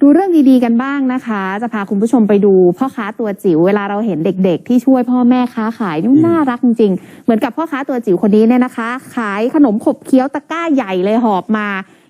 ดูเรื่องดีๆกันบ้างนะคะ จะพาคุณผู้ชมไปดูพ่อค้าตัวจิ๋วเวลาเราเห็นเด็กๆ ที่ช่วยพ่อแม่ค้าขายนี่อืมน่ารักจริงๆ เหมือนกับพ่อค้าตัวจิ๋วคนนี้เนี่ยนะคะ ขายขนมขบเคี้ยวตะกร้าใหญ่เลยหอบมา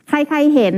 ใครๆเห็น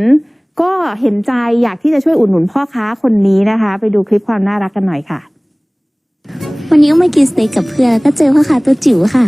ก็เห็นใจอยากที่จะช่วยอุดหนุนพ่อค้าคนนี้นะคะ ไปดูคลิปความน่ารักกันหน่อยค่ะ วันนี้ก็มากินสเต็กกับเพื่อนแล้วก็เจอพ่อค้าตัวจิ๋วค่ะ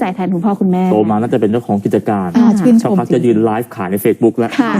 ใจแทนคุณพ่อคุณแม่ โตมาน่าจะเป็นเจ้าของกิจการอ่าชื่นชสักมพักจะยืนไลฟ์ขายใน Facebook แล้ว ค่ะ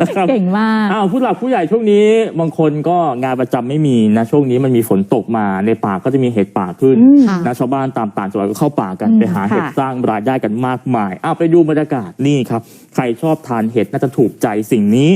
นะครับ เก่งมาก อ้าวผู้หลักผู้ใหญ่ช่วงนี้บางคนก็งานประจำไม่มีนะช่วงนี้มันมีฝนตกมาในป่าก็จะมีเห็ดป่าขึ้นอืมค่ะ นะชาวบ้านตามต่างจังหวัดก็เข้าป่ากันอืมไปหาเห็ดค่ะ สร้างรายได้กันมากมายอ้าวไปดูบรรยากาศนี่ครับ ใครชอบทานเห็ดน่าจะถูกใจสิ่งนี้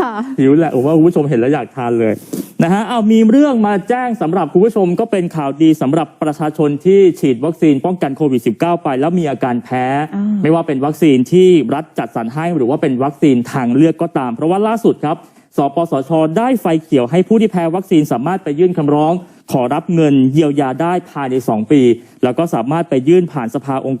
ค่ะ หิวแหละผมว่าคุณผู้ชมเห็นแล้วอยากทานเลยนะฮะเอามีเรื่องมาแจ้งสำหรับคุณผู้ชมก็เป็นข่าวดีสำหรับประชาชนที่ฉีดวัคซีนป้องกันโควิด -19 ไป แล้วมีอาการแพ้ อ่า ไม่ว่าเป็นวัคซีนที่รัฐจัดสรรให้หรือว่าเป็นวัคซีนทางเลือกก็ตาม เพราะว่าล่าสุดครับสปสช ได้ไฟเขียวให้ผู้ที่แพ้วัคซีนสามารถไปยื่นคำร้อง ขอรับเงินเยียวยาได้ภายใน 2 ปี แล้วก็สามารถไปยื่นผ่านสภาองค์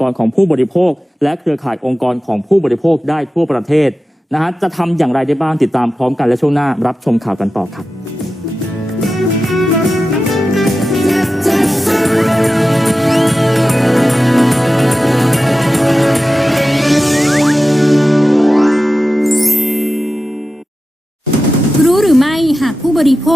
กรของผู้บริโภค และเครือข่ายองค์กรของผู้บริโภคได้ทั่วประเทศ นะฮะจะทำอย่างไรได้บ้างติดตามพร้อมกันและช่วงหน้ารับชมข่าวกันต่อครับ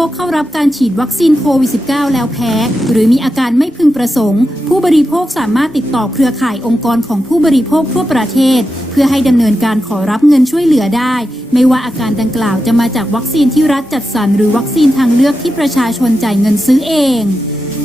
คเข้ารับการฉีดวัคซีนโควิด -19 แล้วแพ้ หรือมีอาการไม่พึงประสงค์ ผู้บริโภคสามารถติดต่อเครือข่ายองค์กรของผู้บริโภคทั่วประเทศ เพื่อให้ดำเนินการขอรับเงินช่วยเหลือได้ ไม่ว่าอาการดังกล่าวจะมาจากวัคซีนที่รัฐจัดสรรหรือวัคซีนทางเลือกที่ประชาชนจ่ายเงินซื้อเอง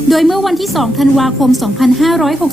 โดยเมื่อวันที่ 2 ธันวาคม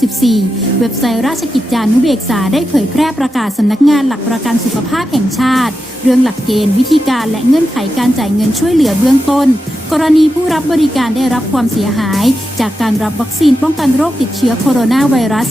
2564 เว็บไซต์ราชกิจจานุเบกษาได้เผยแพร่ประกาศสำนักงานหลักประกันสุขภาพแห่งชาติ เรื่องหลักเกณฑ์วิธีการและเงื่อนไขการจ่ายเงินช่วยเหลือเบื้องต้น กรณีผู้รับบริการได้รับความเสียหาย จากการรับวัคซีนป้องกันโรคติดเชื้อโคโรนาไวรัส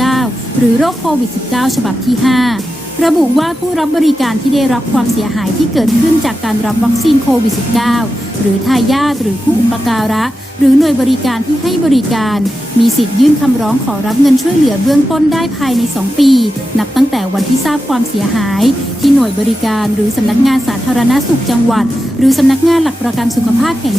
2019 หรือโรคโควิด -19 ฉบับที่ 5 ระบุว่าผู้รับบริการที่ได้รับความเสียหายที่เกิดขึ้นจากการรับวัคซีนโควิด -19 หรือทายาทหรือผู้อุปการะ หรือหน่วยบริการที่ให้บริการ มีสิทธิ์ยื่นคำร้องขอรับเงินช่วยเหลือเบื้องต้นได้ภายใน 2 ปี นับตั้งแต่วันที่ทราบความเสียหาย ที่หน่วยบริการหรือสำนักงานสาธารณสุขจังหวัด หรือสำนักงานหลักประกันสุขภาพแห่ง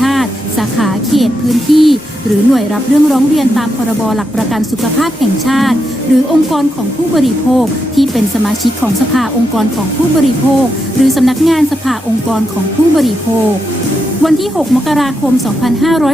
ชาติ สาขาเขตพื้นที่ หรือหน่วยรับเรื่องร้องเรียนตามพรบหลักประกันสุขภาพแห่งชาติ หรือองค์กรของผู้บริโภค เป็นสมาชิกของสภาองค์กรของผู้บริโภค หรือสำนักงานสภาองค์กรของผู้บริโภค วันที่ 6 มกราคม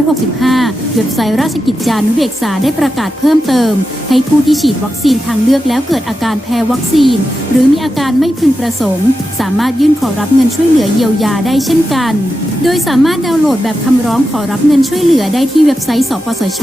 2565 เว็บไซต์ราชกิจจานุเบกษาได้ประกาศเพิ่มเติม ให้ผู้ที่ฉีดวัคซีนทางเลือกแล้วเกิดอาการแพ้วัคซีน หรือมีอาการไม่พึงประสงค์ สามารถยื่นขอรับเงินช่วยเหลือเยียวยาได้เช่นกัน โดยสามารถดาวน์โหลดแบบคำร้องขอรับเงินช่วยเหลือได้ที่เว็บไซต์ สปสช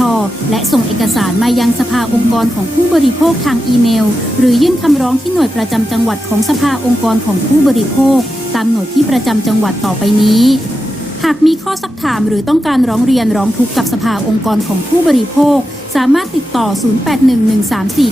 และส่งเอกสารมายังสภาองค์กรของผู้บริโภคทางอีเมล หรือยื่นคำร้องที่หน่วยประจำจังหวัดของสภาองค์กรของผู้บริโภค ตามหน่วยที่ประจำจังหวัดต่อไปนี้ หากมีข้อสักถามหรือต้องการร้องเรียนร้องทุกข์กับสภาองค์กรของผู้บริโภค สามารถติดต่อ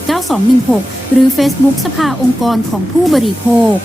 0811349216 หรือ Facebook สภาองค์กรของผู้บริโภค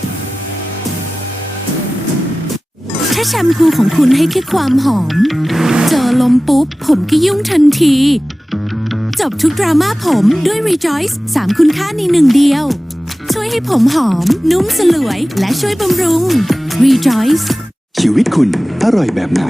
ถ้าแชมพูของคุณให้แค่ความหอม เจอลมปุ๊บ ผมก็ยุ่งทันที จบทุกดราม่าผมด้วย Rejoice 3 คุณค่าในหนึ่งเดียว ช่วยให้ผมหอม นุ่มสลวย และช่วยบำรุง Rejoice ชีวิตคุณอร่อยแบบไหน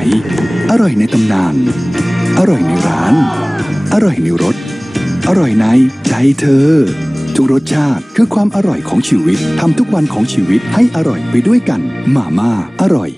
อร่อยในตำนาน อร่อยในร้าน อร่อยในรส อร่อยในใจเธอ ทุกรสชาติคือความอร่อยของชีวิตทำทุกวันของชีวิตให้อร่อยไปด้วยกัน มาม่าอร่อย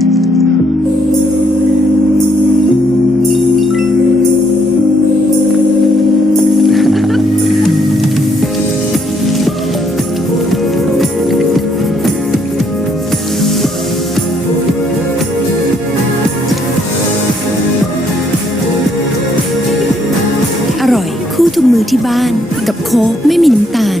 ทุกมือที่บ้าน กับโค้กไม่มีน้ำตาล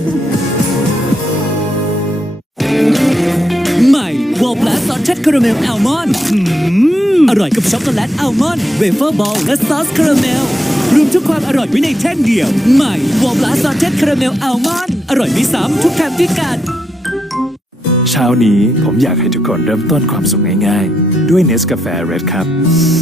ใหม่วอล Blast ซอสเช็ดคาราเมลแอลมอนด์อร่อยกับช็อกโกแลตอัลมอนด์เวเฟอร์บอลและซอสคาราเมล รวมทุกความอร่อยไว้ในแท่งเดียว ใหม่วอล Blast ซอสเช็ดคาราเมลแอลมอนด์อร่อยไม่ซ้ำทุกคำที่กัดเช้านี้ผมอยากให้ทุกคนเริ่มต้นความสุขง่ายๆ ด้วยเนสกาแฟเรดครับ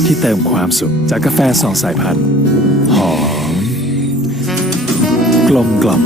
ที่เติมความสุขจากกาแฟสองสายพันธุ์หอม กลมกล่อม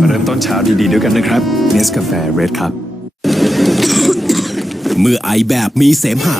มาเริ่มต้นเช้าดีๆด้วยกันนะครับเนสกาแฟเรดครับ เมื่อไอแบบมีเสมหะ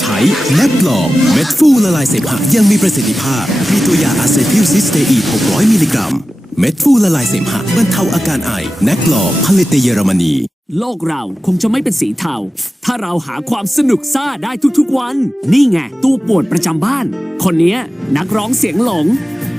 ใช้แนบลองเม็ดฟูละลายเสมหะยังมีประสิทธิภาพ มีตัวยาอะเซทิลซิสเตอีน600 มิลลิกรัม เม็ดฟูละลายเสมหะบรรเทาอาการไอแนกลองผลิตในเยอรมนีโลกเราคงจะไม่เป็นสีเทา ถ้าเราหาความสนุกซ่าได้ทุกๆวัน นี่ไง ตู้ป่วนประจำบ้าน คนเนี้ยนักร้องเสียงหลง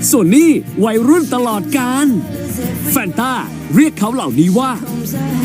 ส่วนนี่วัยรุ่นตลอดการแฟนตาเรียกเขาเหล่านี้ว่า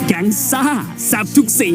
แก๊งซ่าแซบทุกสี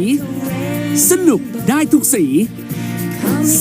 สนุกได้ทุกสี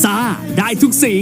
ซ่าได้ทุกสี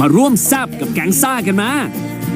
มาร่วมแซบกับแก๊งซ่ากันมา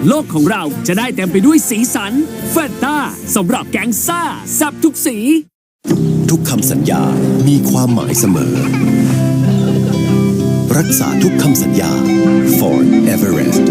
โลกของเราจะได้เต็มไปด้วยสีสันแฟนตาสำหรับแก๊งซ่าแซบทุกสี ทุกคำสัญญามีความหมายเสมอ รักษาทุกคำสัญญา Ford Everest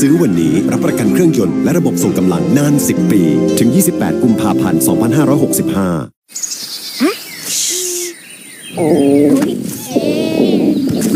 ซื้อวันนี้รับประกันเครื่องยนต์และระบบส่งกำลังนาน 10 ปี ถึง 28 กุมภาพันธ์ 2565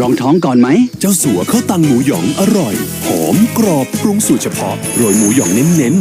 รองท้องก่อนไหม เจ้าสัวข้าวตังหมูหยองอร่อย หอมกรอบปรุงสูตรเฉพาะโรยหมูหยองเน้น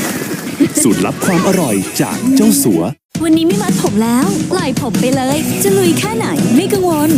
ๆ สูตรลับความอร่อยจากเจ้าสัว วันนี้ไม่มัดผมแล้วปล่อยผมไปเลย จะลุยแค่ไหนไม่กังวล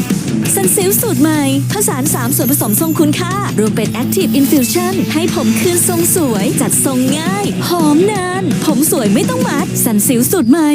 ซันซิลสูตรใหม่ ผสาน 3 ส่วนผสมทรงคุณค่า รวมเป็น Active Infusion ให้ผมคืนทรงสวย จัดทรงง่าย หอมนาน ผมสวยไม่ต้องมัดซันซิลสูตรใหม่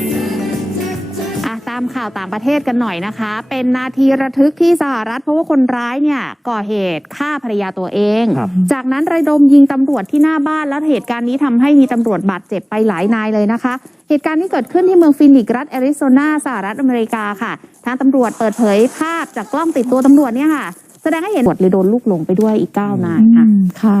ามข่าวต่างประเทศกันหน่อยนะคะ เป็นนาทีระทึกที่สหรัฐเพราะว่าคนร้ายเนี่ยก่อเหตุฆ่าภรรยาตัวเองครับจากนั้นระดมยิงตำรวจที่หน้าบ้านแล้วเหตุการณ์นี้ทำให้มีตำรวจบาดเจ็บไปหลายนายเลยนะคะ เหตุการณ์นี้เกิดขึ้นที่เมืองฟินิกส์รัฐแอริโซนาสหรัฐอเมริกาค่ะ ทางตำรวจเปิดเผยภาพจากกล้องติดตัวตำรวจเนี่ยค่ะ แสดงให้เห็นตำรวจเลยโดนลูกหลงไปด้วยอีกเก้านายค่ะค่ะ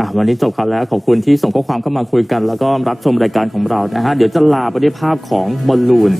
อะวันนี้จบข่าวแล้วขอบคุณที่ส่งข้อความเข้ามาคุยกัน แล้วก็รับชมรายการของเรานะฮะเดี๋ยวจะลาไปด้วยภาพของบอลลูน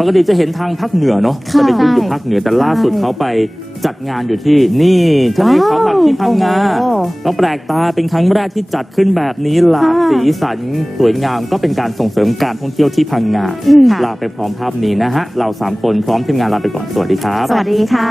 ปกติจะเห็นทางภาคเหนือเนาะค่ะจะไปขึ้นอยู่ภาคเหนือแต่ล่าสุดใช่เขาไปจัดงานอยู่ที่นี่ทะเลเขาหลักที่พังงาโอ้โหก็แปลกตาเป็นครั้งแรกที่จัดขึ้นแบบนี้หลากค่ะสีสันสวยงามก็เป็นการส่งเสริมการท่องเที่ยวที่พังงาค่ะลาไปพร้อมภาพนี้นะฮะเราสามคนพร้อมทีมงานลาไปก่อนสวัสดีครับ สวัสดีค่ะ